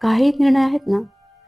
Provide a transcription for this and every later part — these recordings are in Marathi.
काही निर्णय आहेत ना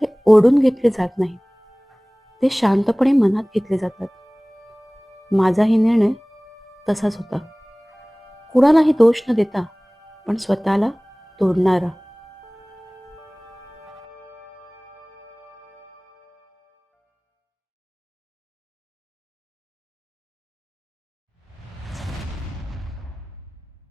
ते ओढून घेतले जात नाहीत. ते शांतपणे मनात घेतले जातात. माझाही निर्णय तसाच होता. कुणालाही दोष न देता पण स्वतःला तोडणारा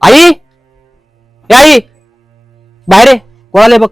आई? ए आई? बाहेर आहे कोणाला बघ.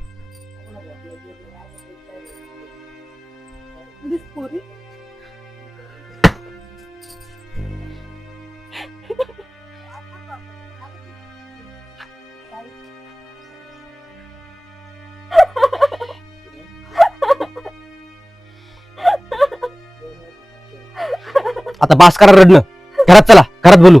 आता बास करा रडणं. घरात चला घरात बोलू.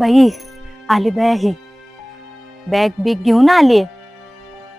बाई आली बाय ही बॅग बिग घेऊन आली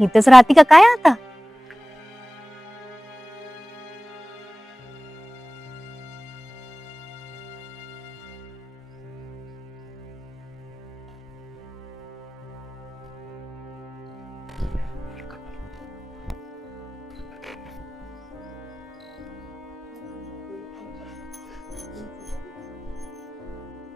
इथंच राहते का काय आता?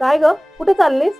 काय ग? कुठे चाललीस?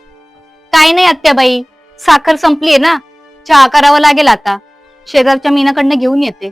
काय नाही आत्याबाई. साखर संपलीये ना. चहा करावा लागेल आता. शेजारच्या मीनाकडनं घेऊन येते.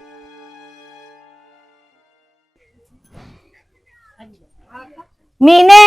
मीने?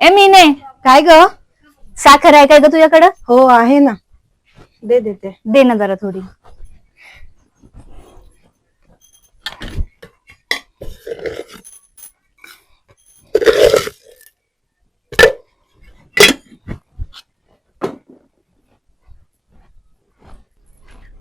ए मीने काय ग? साखर आहे काय ग तुझ्याकडं? हो आहे ना. दे देते. दे ना जरा थोडी.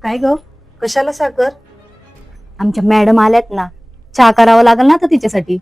काय ग? कशाला साखर? आमच्या मॅडम आल्यात ना. चहा करावा लागेल ना आता तिच्यासाठी.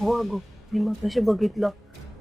हो अगो मी मग कशी बघितलं.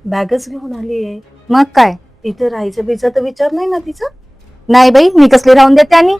बॅगच घेऊन आली आहे मग काय? इथे राहायचं बिचा तर विचार नाही ना तिचा? नाही बाई मी कसली राहून देते आणि?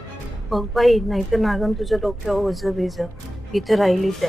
बघ बाई नाहीतर नागन तुझ्या डोक्यावर ओझ बेज इथे राहिली ते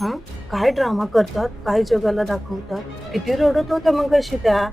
हा? काय ड्रामा करतात? काय जगाला दाखवतात? किती रडत होत्या मग कशी त्या.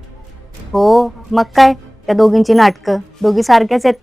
हो मग काय? त्या दोघींची नाटकं. दोघी सारख्याच आहेत.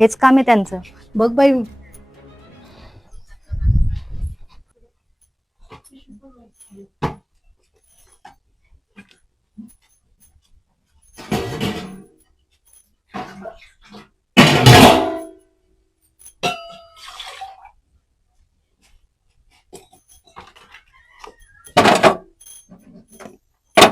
हेच काम आहे त्यांचं. बघ बाई.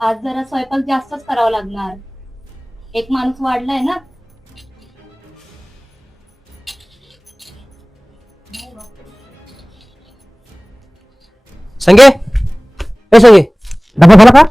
आज जरा स्वयंपाक जास्तच करावा लागणार. एक माणूस वाढलाय ना. संगे? ए संगे डबा झाला का?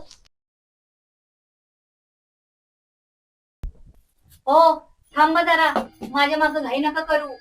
हो थांबा जरा. माझ्या मागं घाई नका करू.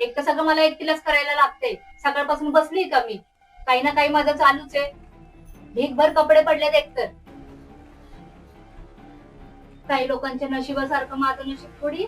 एक तर सगळं मला एकटीलाच करायला लागते सकाळपासून बसली का मी? काही ना काही माझं चालूच आहे. ढीकभर कपडे पडलेत एकतर. काही लोकांच्या नशिबासारखं माझं नशीब थोडी.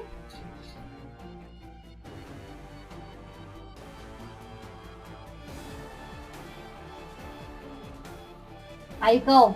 ऐकव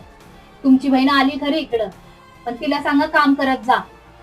तुमची बहीण आली खरी इकडं. पण तिला सांगा काम करत जा.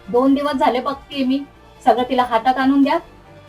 दोन दिवस झाले बघते मी. सगळं तिला हातात आणून द्या.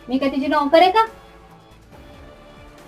मी काय तिची नोकर आहे का?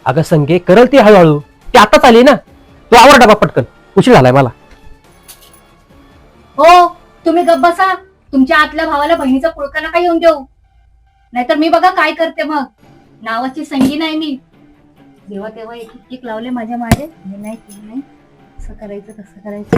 अगं संगे करल ती हळूहळू. ती आताच आली ना? तू आवर डबा पटकन. उशीर झालाय मला. हो तुम्ही गप्प बसा. तुमच्या आतल्या भावाला बहिणीचा पुळका नका येऊन देऊ? नाहीतर मी बघा काय करते मग. नावाची संगी नाही मी. जेव्हा तेव्हा एक एक एक लावले माझ्या माझे हे नाही ते नाही. असं करायचं कसं करायचं.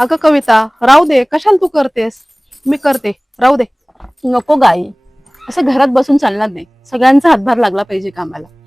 अगं कविता राहू दे कशाला तू करतेस? मी करते. राहू दे. नको गाई. असं घरात बसून चालणार नाही. सगळ्यांचा हातभार लागला पाहिजे कामाला.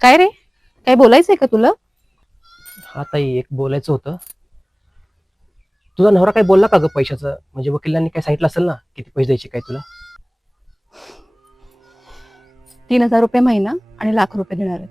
काय रे? काय बोलायचंय का तुला? हा ताई एक बोलायचं होतं. तुझा नवरा काय बोलला का ग पैशाचं? म्हणजे वकिलांनी काय सांगितलं असेल ना किती पैसे द्यायचे काय तुला? तीन हजार रुपये महिना आणि लाख रुपये देणार आहेत.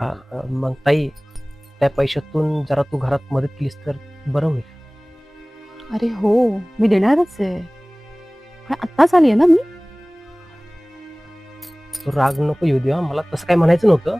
हा, अं, मग ताई त्या पैशातून जरा तू घरात मदत केलीस तर बरं होईल. अरे हो मी देणारच आहे. पण आत्ताच आली आहे ना मी? तू राग नको येऊ देवा मला तसं काय म्हणायचं नव्हतं.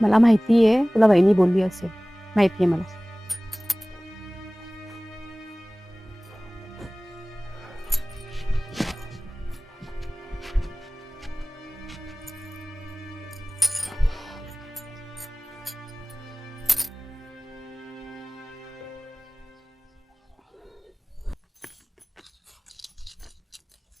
मला माहिती आहे तुला वहिनी बोलली असेल. माहिती आहे मला.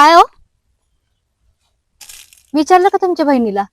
काय हो? विचारलं का तुमच्या बहिणीला?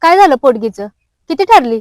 काय झालं पोटगीचं? किती ठरली?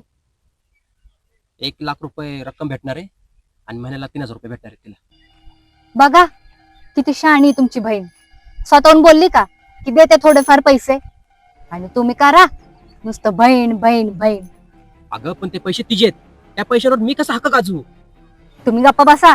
एक लाख रुपये रक्कम भेटणार आहे आणि महिन्याला तीन हजार रुपये भेटणार आहे तिला. बघा किती शहाणी आहे तुमची बहीण. स्वतःहून बोलली का? की देते थोडेफार पैसे. आणि तुम्ही करा. नुसतं बहीण बहीण बहीण. अगं पण ते पैसे तिचे आहेत. त्या पैशावर मी कसं हक्क गाजू तुम्ही गप्पा बसा.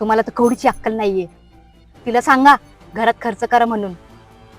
तुम्हाला तर कवडीची अक्कल नाहीये. तिला सांगा घरात खर्च करा म्हणून.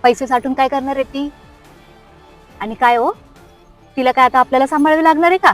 पैसे साठून काय करणार आहे ती? आणि काय हो? तिला काय आता आपल्याला सांभाळावे लागणार आहे का?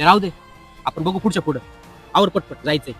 राहू दे. आपण बघू पुढच्या पुढं. आवर पटपट जायचंय.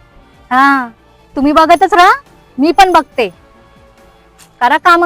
हा. तुम्ही बघतच राहा. मी पण बघते. करा काम.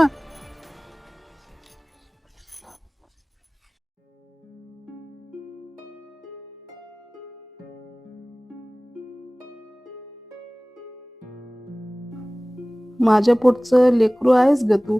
माझ्या पोटचं लेकरू आहेस ग तू.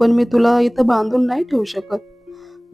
पण मी तुला इथं बांधून नाही ठेवू शकत.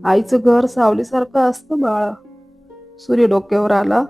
आईचं घर सावलीसारखं असतं बाळा. सूर्य डोक्यावर आला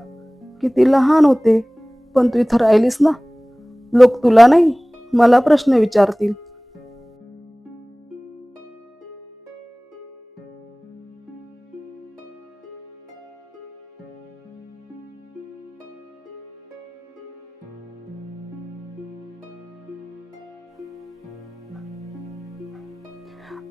की ती लहान होते पण तू इथं राहिलीस ना? लोक तुला नाही मला प्रश्न विचारतील.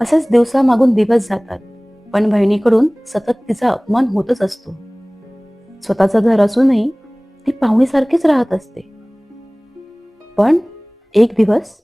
असेच दिवसा मागून दिवस जातात पण बहिणीकडून सतत तिचा अपमान होतच असतो. स्वतःचं घर असूनही ती पाहुणीसारखीच राहत असते. पण एक दिवस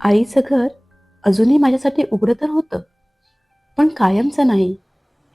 आईचं घर अजूनही माझ्यासाठी उघडं तर होतं. पण कायमचं नाही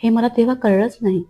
हे मला तेव्हा कळलंच नाही.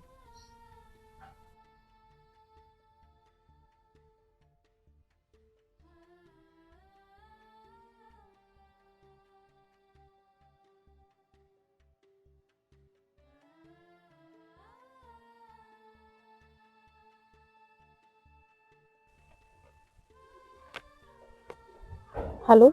हॅलो?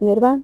निर्वाण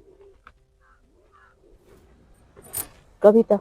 कविता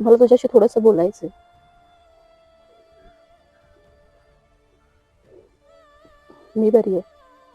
मला तुझ्याशी थोडंसं बोलायचंय मी बरी आहे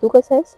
तू कसं आहेस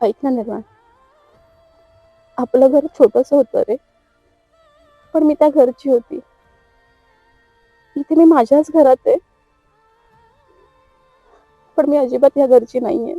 ऐक ना निर्माण आपलं घर छोटस होतं रे पण मी त्या घरची होती इथे मी माझ्याच घरात आहे पण मी अजिबात या घरची नाहीये.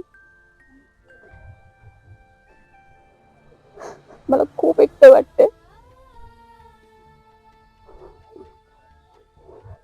मला खूप एकटं वाटते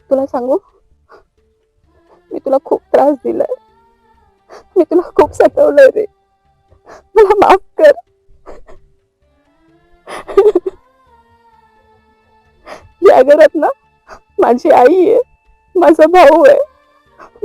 तुला सांगू? मी तुला खूप त्रास दिलाय. मी तुला खूप सतवलंय रे. मला माफ कर. या घरात ना माझी आई आहे माझा भाऊ आहे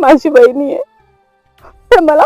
माझी बहिणी आहे. पण मला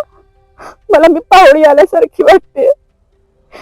मला मी पाहुणी आल्यासारखी वाटते.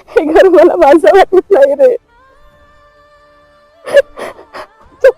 हे घर मला माझं वाटत नाही रे.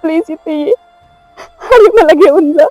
प्लीज इथे ये आणि मला घेऊन जा.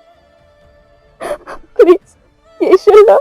प्लीज येशील ना?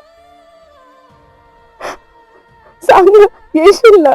सांग ना येशील ना?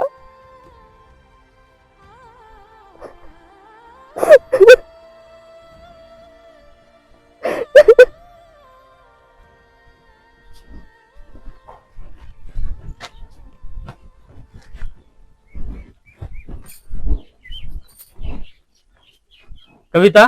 कविता?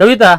कविता?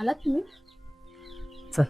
आलात तुम्ही? चल.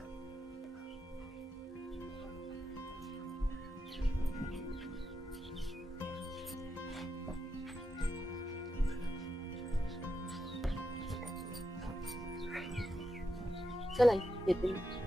चला येते मी.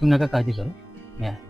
तू नका काळजी करू. मी आहे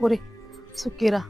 पुरे सुकेरा.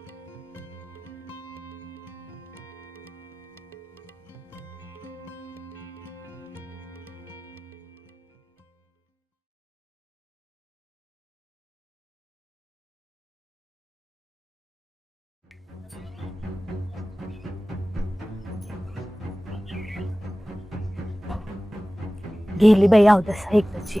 गेली बाई अवदस एकदाची.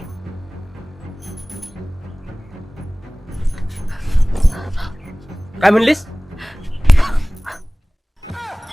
काय म्हणलीस?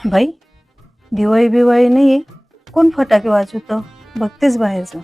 बाई दिवाळी बिवाळी नाहीये. कोण फटाके वाजवत? बघतेच बाहेरचं.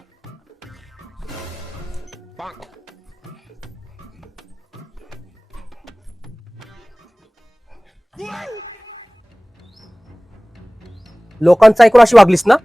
लोकांचं ऐकून अशी वागलीस ना?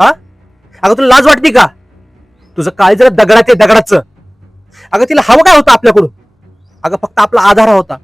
हा? अगं तुला लाज वाटते का? तुझं काळ जरा दगडाचे आहे दगडाचं. अगं तिला हवं काय होतं आपल्याकडून? अगं फक्त आपला आधार होता.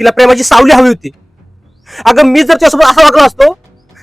तिला प्रेमाची सावली हवी होती. अगं मी जर त्यासोबत असं वागलो असतो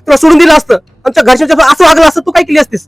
तुला सोडून दिलं असतं आमच्या घरच्यांच्या असं वागलं असतं तू काय केली असतीस?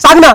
सांग ना.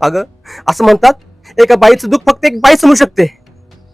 अगं असं म्हणतात एका बाईचं दुःख फक्त एक बाई समजू शकते.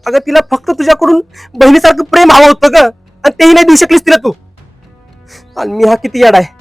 अगं तिला फक्त तुझ्याकडून बहिणीसारखं प्रेम हवं होतं ग आणि तेही नाही देऊ शकलीस तिला तू. आणि मी हा किती याड आहे.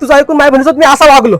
तुझं ऐकून माय बहिणीसोबत मी असा वागलो.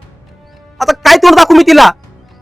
आता काय तोंड दाखवू मी तिला?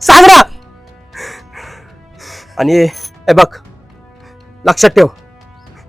सांग ना! आणि हे बघ लक्षात ठेव.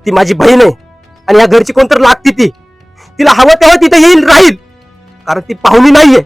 ती माझी बहीण आहे आणि या घरची कोणतर लागती ती. तिला हवं तेव्हा तिथे येईल राहील. कारण ती पाहुणी नाहीये.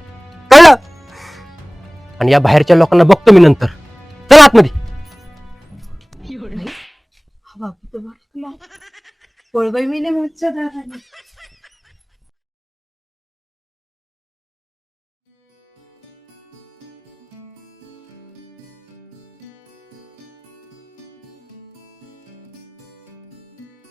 कळलं? आणि या बाहेरच्या लोकांना बघतो मी नंतर. चल आतमध्ये. हा बापू तर पळबाई मी नाही मागच्या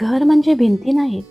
घर म्हणजे भिंती नाहीत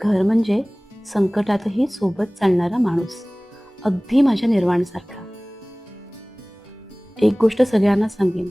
घर म्हणजे संकटातही सोबत चालणारा माणूस. अगदी माझ्या निर्वाणसारखा. एक गोष्ट सगळ्यांना सांगेन.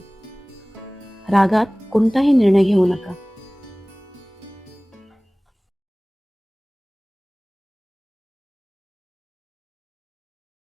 रागात कोणताही निर्णय घेऊ नका.